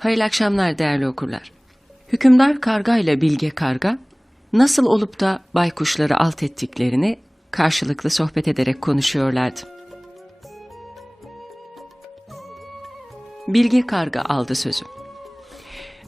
Hayırlı akşamlar değerli okurlar. Hükümdar karga ile bilge karga nasıl olup da baykuşları alt ettiklerini karşılıklı sohbet ederek konuşuyorlardı. Bilge karga aldı sözü.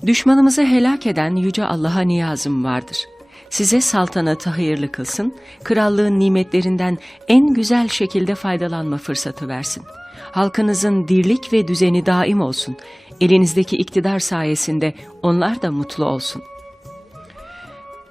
Düşmanımızı helak eden yüce Allah'a niyazım vardır. Size saltanatı hayırlı kılsın, krallığın nimetlerinden en güzel şekilde faydalanma fırsatı versin. Halkınızın dirlik ve düzeni daim olsun. Elinizdeki iktidar sayesinde onlar da mutlu olsun.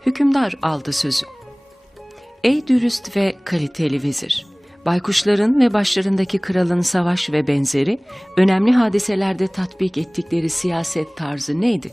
Hükümdar aldı sözü. Ey dürüst ve kaliteli vezir! Baykuşların ve başlarındaki kralın savaş ve benzeri önemli hadiselerde tatbik ettikleri siyaset tarzı neydi?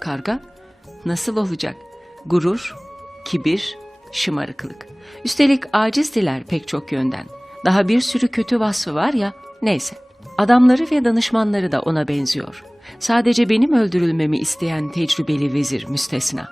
Karga, nasıl olacak? Gurur, kibir, şımarıklık. Üstelik acizdiler pek çok yönden. Daha bir sürü kötü vasfı var ya, neyse. Adamları ve danışmanları da ona benziyor. Sadece benim öldürülmemi isteyen tecrübeli vezir müstesna.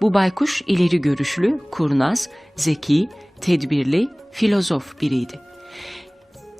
Bu baykuş ileri görüşlü, kurnaz, zeki, tedbirli, filozof biriydi.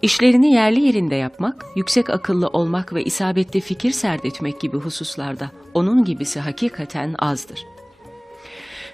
İşlerini yerli yerinde yapmak, yüksek akıllı olmak ve isabetli fikir serdetmek gibi hususlarda onun gibisi hakikaten azdır.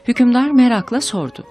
Hükümdar merakla sordu.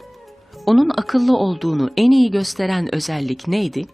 Onun akıllı olduğunu en iyi gösteren özellik neydi?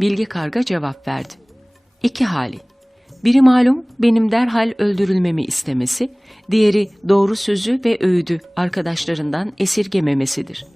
Bilge karga cevap verdi. İki hali. Biri malum benim derhal öldürülmemi istemesi, diğeri doğru sözü ve öğüdü arkadaşlarından esirgememesidir.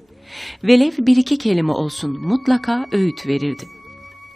Velev bir iki kelime olsun mutlaka öğüt verirdi.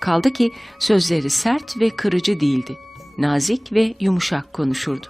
Kaldı ki sözleri sert ve kırıcı değildi. Nazik ve yumuşak konuşurdu.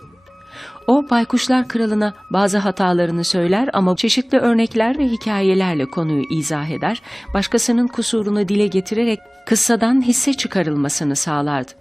O baykuşlar kralına bazı hatalarını söyler ama çeşitli örnekler ve hikayelerle konuyu izah eder, başkasının kusurunu dile getirerek kıssadan hisse çıkarılmasını sağlardı.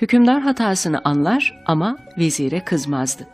Hükümdar hatasını anlar ama vezire kızmazdı.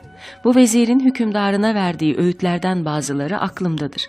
Bu vezirin hükümdarına verdiği öğütlerden bazıları aklımdadır.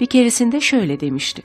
Bir keresinde şöyle demişti.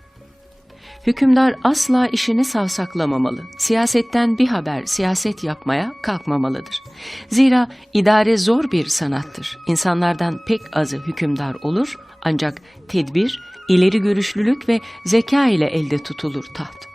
Hükümdar asla işini savsaklamamalı. Siyasetten bir haber siyaset yapmaya kalkmamalıdır. Zira idare zor bir sanattır. İnsanlardan pek azı hükümdar olur ancak tedbir, ileri görüşlülük ve zeka ile elde tutulur taht.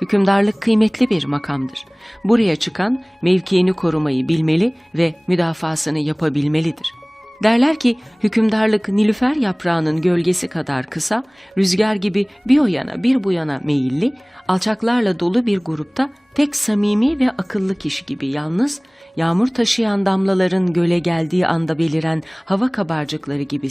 Hükümdarlık kıymetli bir makamdır. Buraya çıkan mevkiini korumayı bilmeli ve müdafasını yapabilmelidir. Derler ki hükümdarlık nilüfer yaprağının gölgesi kadar kısa, rüzgar gibi bir o yana bir bu yana meyilli, alçaklarla dolu bir grupta tek samimi ve akıllı kişi gibi yalnız, yağmur taşıyan damlaların göle geldiği anda beliren hava kabarcıkları gibi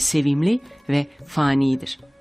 sevimli ve fanidir.''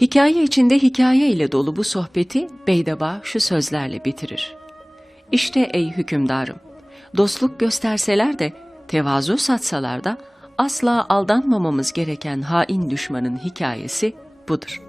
Hikaye içinde hikaye ile dolu bu sohbeti Beydaba şu sözlerle bitirir. İşte ey hükümdarım, dostluk gösterseler de, tevazu satsalar da asla aldanmamamız gereken hain düşmanın hikayesi budur.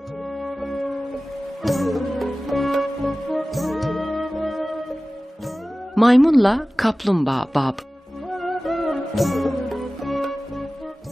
Maymunla Kaplumbağa Bab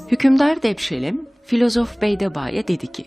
Hükümdar Depşelim, filozof Beydeba'ya dedi ki,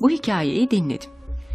bu hikayeyi dinledim.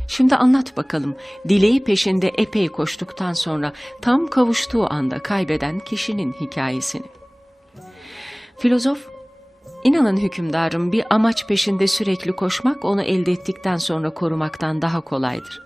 Şimdi anlat bakalım, dileği peşinde epey koştuktan sonra tam kavuştuğu anda kaybeden kişinin hikayesini. Filozof, inanın hükümdarım bir amaç peşinde sürekli koşmak onu elde ettikten sonra korumaktan daha kolaydır.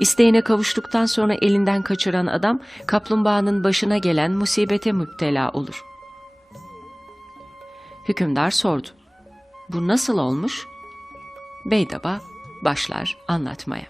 İsteğine kavuştuktan sonra elinden kaçıran adam kaplumbağanın başına gelen musibete müptela olur. Hükümdar sordu. Bu nasıl olmuş?'' Beydaba başlar anlatmaya.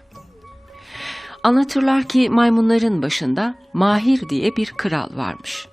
Anlatırlar ki maymunların başında Mahir diye bir kral varmış.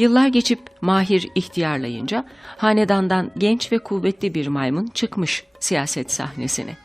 Yıllar geçip Mahir ihtiyarlayınca hanedandan genç ve kuvvetli bir maymun çıkmış siyaset sahnesine.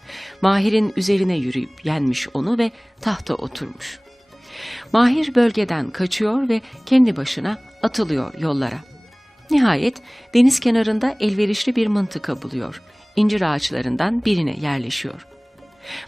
Mahir'in üzerine yürüyüp yenmiş onu ve tahta oturmuş. Mahir bölgeden kaçıyor ve kendi başına atılıyor yollara. Nihayet deniz kenarında elverişli bir mıntıka buluyor incir ağaçlarından birine yerleşiyor.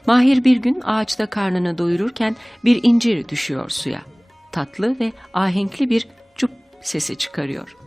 Mahir bir gün ağaçta karnını doyururken bir incir düşüyor suya. Tatlı ve ahenkli bir sesi çıkarıyor.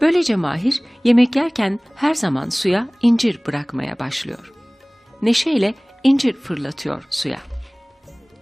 Böylece Mahir yemek yerken her zaman suya incir bırakmaya başlıyor. Neşeyle incir fırlatıyor suya.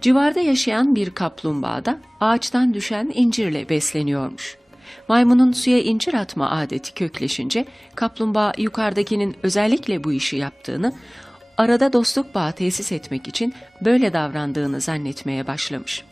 Civarda yaşayan bir kaplumbağa da ağaçtan düşen incirle besleniyormuş. Maymunun suya incir atma adeti kökleşince kaplumbağa yukarıdakinin özellikle bu işi yaptığını, arada dostluk bağı tesis etmek için böyle davrandığını zannetmeye başlamış.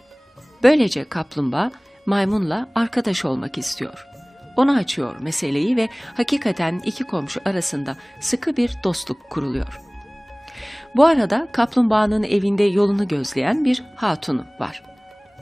Böylece kaplumbağa maymunla arkadaş olmak istiyor. Ona açıyor meseleyi ve hakikaten iki komşu arasında sıkı bir dostluk kuruluyor. Bu arada kaplumbağanın evinde yolunu gözleyen bir hatunu var.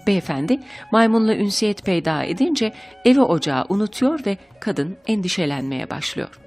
Beyefendi maymunla ünsiyet peyda edince evi ocağı unutuyor ve kadın endişelenmeye başlıyor.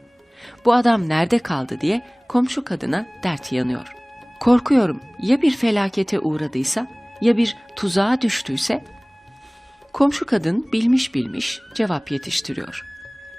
Bu adam nerede kaldı diye komşu kadına dert yanıyor. Korkuyorum ya bir felakete uğradıysa ya bir tuzağa düştüyse? Komşu kadın bilmiş bilmiş cevap yetiştiriyor.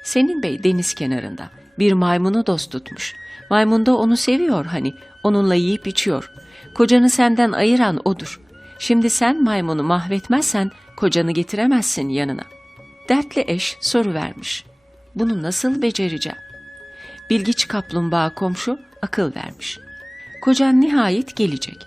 Senin bey deniz kenarında bir maymunu dost tutmuş. Maymun da onu seviyor hani onunla yiyip içiyor. Kocanı senden ayıran odur. Şimdi sen maymunu mahvetmezsen kocanı getiremezsin yanına. Dertli eş soru vermiş. Bunu nasıl becereceğim? Bilgiç kaplumbağa komşu akıl vermiş. Kocan nihayet gelecek.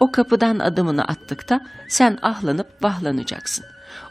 O kapıdan adımını attıkta sen ahlanıp vahlanacaksın.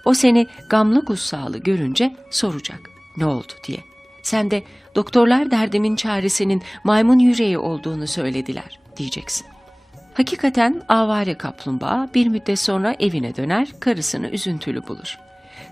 O seni gamlı gussağlı görünce soracak. Ne oldu diye. Sen de doktorlar derdimin çaresinin maymun yüreği olduğunu söylediler diyeceksin. Hakikaten avare kaplumbağa bir müddet sonra evine döner, karısını üzüntülü bulur.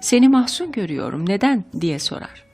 Seni mahzun görüyorum neden diye sorar.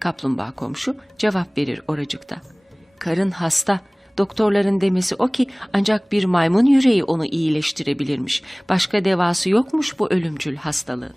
Kaplumbağa komşu cevap verir oracıkta. Karın hasta. Doktorların demesi o ki ancak bir maymun yüreği onu iyileştirebilirmiş. Başka devası yokmuş bu ölümcül hastalığın.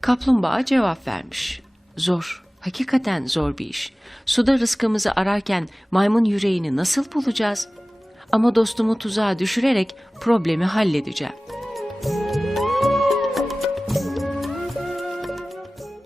Kaplumbağa cevap vermiş. Zor, hakikaten zor bir iş. Suda rızkımızı ararken maymun yüreğini nasıl bulacağız? Ama dostumu tuzağa düşürerek problemi halledeceğim.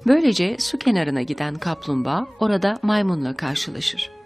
Böylece su kenarına giden kaplumbağa orada maymunla karşılaşır.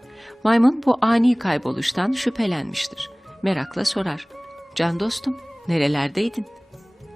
Maymun bu ani kayboluştan şüphelenmiştir. Merakla sorar. Can dostum, nerelerdeydin?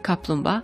Kaplumbağa,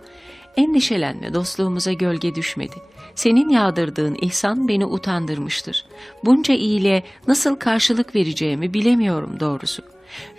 endişelenme dostluğumuza gölge düşmedi. Senin yağdırdığın ihsan beni utandırmıştır. Bunca iyiliğe nasıl karşılık vereceğimi bilemiyorum doğrusu.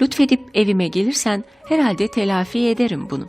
Lütfedip evime gelirsen herhalde telafi ederim bunu.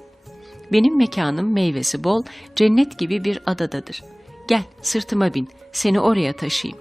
Benim mekanım meyvesi bol, cennet gibi bir adadadır. Gel sırtıma bin, seni oraya taşıyayım.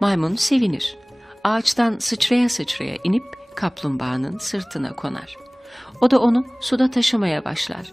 Maymun sevinir. Ağaçtan sıçraya sıçraya inip kaplumbağanın sırtına konar. O da onu suda taşımaya başlar.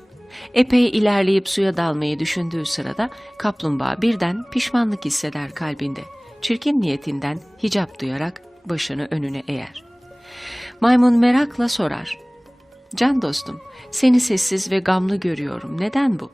Epey ilerleyip suya dalmayı düşündüğü sırada kaplumbağa birden pişmanlık hisseder kalbinde. Çirkin niyetinden hicap duyarak başını önüne eğer. Maymun merakla sorar. Can dostum, seni sessiz ve gamlı görüyorum. Neden bu?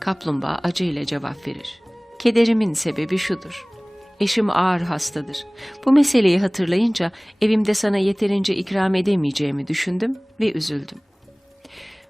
Kaplumbağa acıyla cevap verir. Kederimin sebebi şudur. Eşim ağır hastadır. Bu meseleyi hatırlayınca evimde sana yeterince ikram edemeyeceğimi düşündüm ve üzüldüm.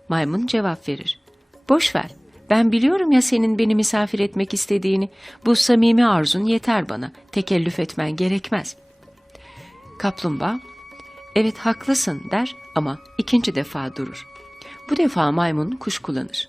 Maymun cevap verir. Boş ver. Ben biliyorum ya senin beni misafir etmek istediğini. Bu samimi arzun yeter bana. Tekellüf etmen gerekmez. Kaplumbağa, evet haklısın der ama ikinci defa durur. Bu defa maymun kuşkulanır.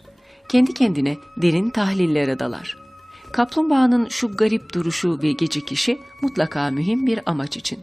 Kendi kendine derin tahlillere dalar. Kaplumbağanın şu garip duruşu ve gecikişi mutlaka mühim bir amaç için.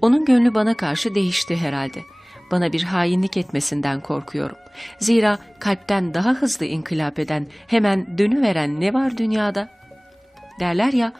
Onun gönlü bana karşı değişti herhalde. Bana bir hainlik etmesinden korkuyorum. Zira kalpten daha hızlı inkılap eden, hemen dönüveren ne var dünyada? Derler ya,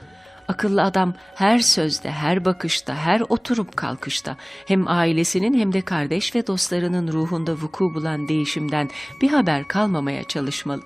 akıllı adam her sözde, her bakışta, her oturup kalkışta hem ailesinin hem de kardeş ve dostlarının ruhunda vuku bulan değişimden bir haber kalmamaya çalışmalı.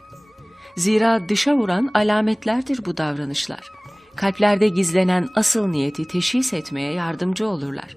Zira dışa vuran alametlerdir bu davranışlar. Kalplerde gizlenen asıl niyeti teşhis etmeye yardımcı olurlar.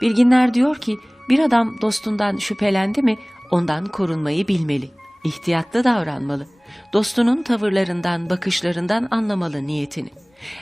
Bilginler diyor ki bir adam dostundan şüphelendi mi ondan korunmayı bilmeli, ihtiyatlı davranmalı. Dostunun tavırlarından, bakışlarından anlamalı niyetini.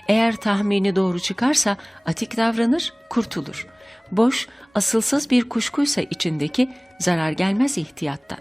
Eğer tahmini doğru çıkarsa atik davranır, kurtulur. Boş, asılsız bir kuşkuysa içindeki zarar gelmez ihtiyattan.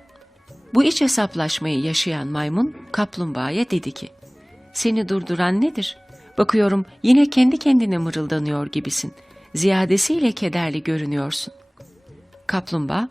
Bu iç hesaplaşmayı yaşayan maymun kaplumbağaya dedi ki, seni durduran nedir? Bakıyorum yine kendi kendine mırıldanıyor gibisin. Ziyadesiyle kederli görünüyorsun. Kaplumbağa,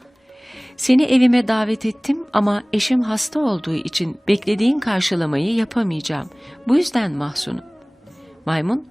seni evime davet ettim ama eşim hasta olduğu için beklediğin karşılamayı yapamayacağım. Bu yüzden mahzunum. Maymun,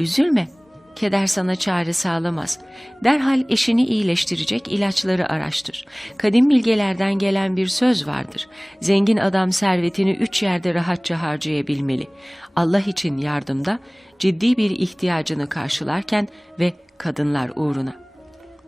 üzülme, keder sana çare sağlamaz. Derhal eşini iyileştirecek ilaçları araştır. Kadim bilgelerden gelen bir söz vardır. Zengin adam servetini üç yerde rahatça harcayabilmeli. Allah için yardımda, ciddi bir ihtiyacını karşılarken ve kadınlar uğruna.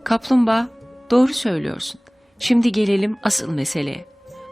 Kaplumbağa, doğru söylüyorsun. Şimdi gelelim asıl meseleye.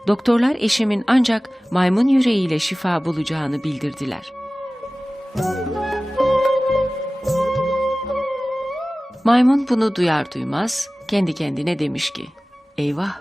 Doktorlar eşimin ancak maymun yüreğiyle şifa bulacağını bildirdiler. Maymun bunu duyar duymaz kendi kendine demiş ki, eyvah,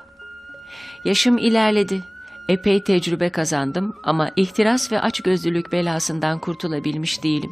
yaşım ilerledi, epey tecrübe kazandım ama ihtiras ve açgözlülük belasından kurtulabilmiş değilim.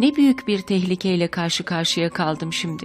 Ne büyük bir tehlikeyle karşı karşıya kaldım şimdi.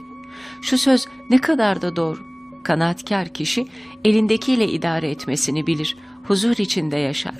Şu söz ne kadar da doğru. Kanaatkar kişi elindekiyle idare etmesini bilir, huzur içinde yaşar.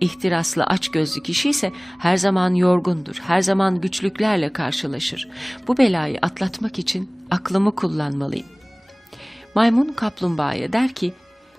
İhtiraslı açgözlü kişi ise her zaman yorgundur, her zaman güçlüklerle karşılaşır. Bu belayı atlatmak için aklımı kullanmalıyım. Maymun kaplumbağaya der ki,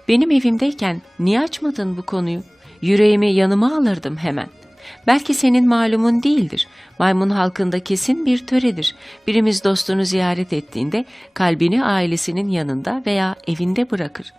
benim evimdeyken niye açmadın bu konuyu? Yüreğimi yanıma alırdım hemen. Belki senin malumun değildir. Maymun halkında kesin bir töredir. Birimiz dostunu ziyaret ettiğinde kalbini ailesinin yanında veya evinde bırakır.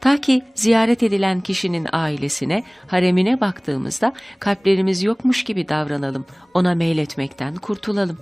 Ta ki ziyaret edilen kişinin ailesine, haremine baktığımızda kalplerimiz yokmuş gibi davranalım, ona meyletmekten kurtulalım.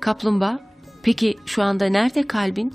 Kaplumbağa, peki şu anda nerede kalbin?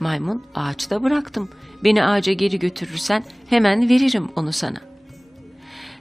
Maymun, ağaçta bıraktım. Beni ağaca geri götürürsen hemen veririm onu sana.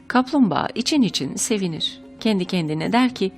Kaplumbağa için için sevinir. Kendi kendine der ki,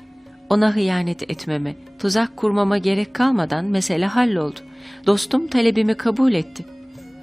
ona hıyanet etmeme, tuzak kurmama gerek kalmadan mesele halloldu. Dostum talebimi kabul etti.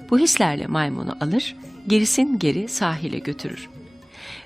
Bu hislerle maymunu alır, gerisin geri sahile götürür.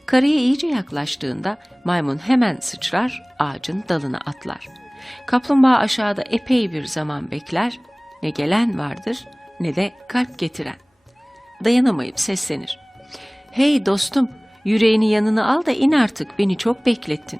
Karaya iyice yaklaştığında maymun hemen sıçrar, ağacın dalına atlar. Kaplumbağa aşağıda epey bir zaman bekler, ne gelen vardır ne de kalp getiren. Dayanamayıp seslenir. Hey dostum, yüreğini yanına al da in artık, beni çok beklettin.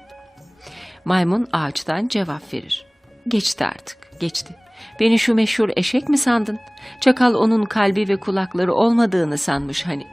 Maymun ağaçtan cevap verir. Geçti artık, geçti. Beni şu meşhur eşek mi sandın? Çakal onun kalbi ve kulakları olmadığını sanmış hani.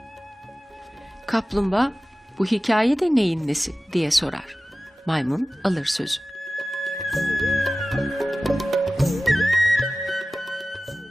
Kaplumbağa, bu hikaye de neyin nesi diye sorar. Maymun alır sözü.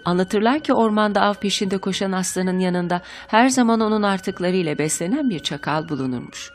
Anlatırlar ki ormanda av peşinde koşan aslanın yanında her zaman onun artıklarıyla beslenen bir çakal bulunurmuş.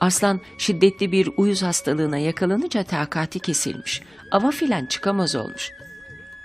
Aslan şiddetli bir uyuz hastalığına yakalanınca takati kesilmiş. Ava filan çıkamaz olmuş.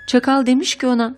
Çakal demiş ki ona,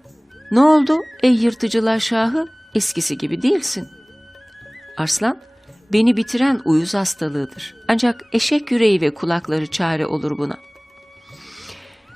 ne oldu ey yırtıcılar şahı, eskisi gibi değilsin. Arslan, beni bitiren uyuz hastalığıdır. Ancak eşek yüreği ve kulakları çare olur buna.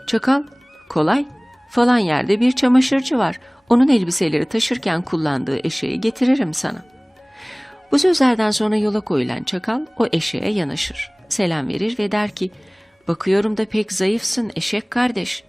Çakal, kolay, falan yerde bir çamaşırcı var. Onun elbiseleri taşırken kullandığı eşeği getiririm sana. Bu sözlerden sonra yola koyulan çakal o eşeğe yanaşır. Selam verir ve der ki, bakıyorum da pek zayıfsın eşek kardeş.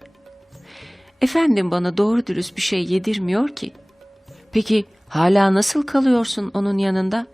Efendim bana doğru dürüst bir şey yedirmiyor ki. Peki hala nasıl kalıyorsun onun yanında?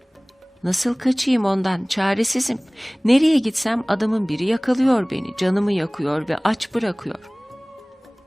Nasıl kaçayım ondan çaresizim. Nereye gitsem adamın biri yakalıyor beni, canımı yakıyor ve aç bırakıyor.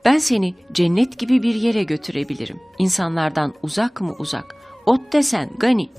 Ben seni cennet gibi bir yere götürebilirim. İnsanlardan uzak mı uzak? Ot desen gani.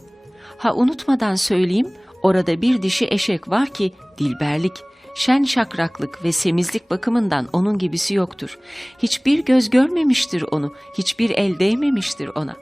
Ha unutmadan söyleyeyim, orada bir dişi eşek var ki dilberlik, şen şakraklık ve semizlik bakımından onun gibisi yoktur. Hiçbir göz görmemiştir onu, hiçbir el değmemiştir ona.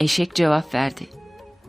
Eşek cevap verdi.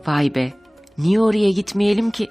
Vay be, niye oraya gitmeyelim ki?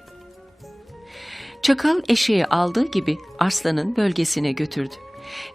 Çakal eşeği aldığı gibi arslanın bölgesine götürdü.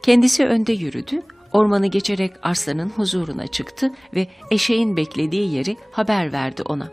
Kendisi önde yürüdü, ormanı geçerek arslanın huzuruna çıktı ve eşeğin beklediği yeri haber verdi ona.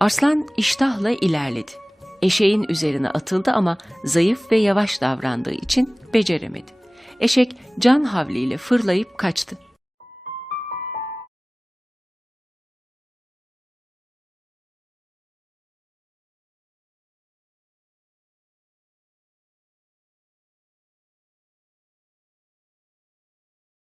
Arslan iştahla ilerledi. Eşeğin üzerine atıldı ama zayıf ve yavaş davrandığı için beceremedi. Eşek can havliyle fırlayıp kaçtı.